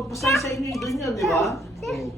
nakakapagpasaya sa inyo yung ganyan, di ba? Oo.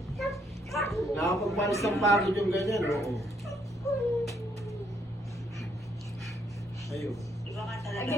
Nakakapagpalis ng pagod yung ganyan, oo. Ayun. Iba ka talaga.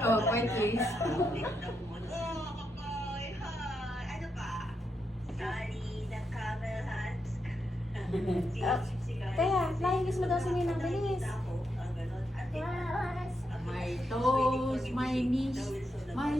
Oh, point please. Oh. Ano pa? Sally ng camel Kali. Kaya, flying kiss mo daw si Mina, bilis. My toes, my knees,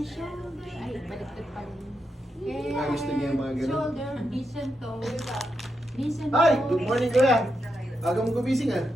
shoulder. Ay, baliktad pa rin. Ah, gusto niya yung mga ganun. Shoulder, knees and toes. Knees and Hi! Good morning, kuya! Aga mo gumising, ah.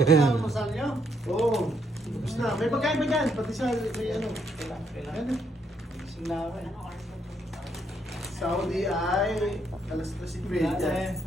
Almusal nyo? Oo. Tapos na. May pagkain ba dyan? Pati sa, may ano. Kailan? Kailan? Ano? Gising na ako eh. Saudi ay alas 3.30.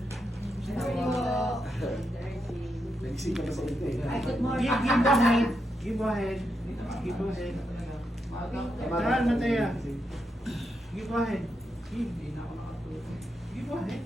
Nagising ka na sa ito eh. Ay, good morning. Give, give ahead. Give ahead. Give ahead. Saan, Mataya? Give ahead. Give. Give ahead.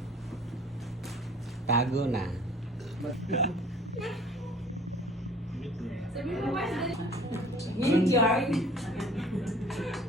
Tago na. Yung yard.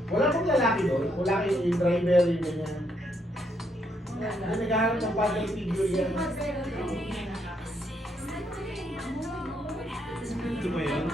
Wala pong lalaki doon. Wala kayo yung driver, yung ganyan. Ay, naghahanap ng father figure yan. Ito ba yun?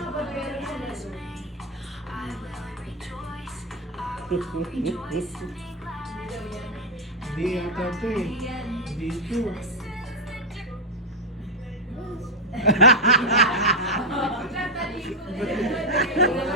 Hindi yata ito eh. Hindi ito.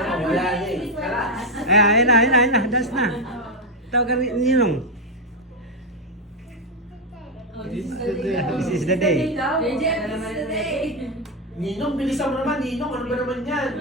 Wala na eh. Tara. Ay, ayun na, ayun na, ayun na. Das na. Tawagan ni Ninong. This is the day. Ninong, bilisan mo naman. Ninong, ano ba naman yan?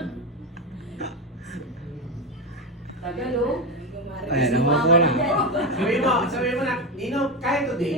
Tagalo. Ayan, nakuha na. Sabi mo, sabi mo na, Ninong, kaya today?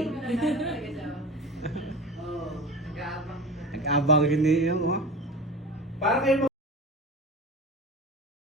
Nag-abang din yung, oh. Para kayo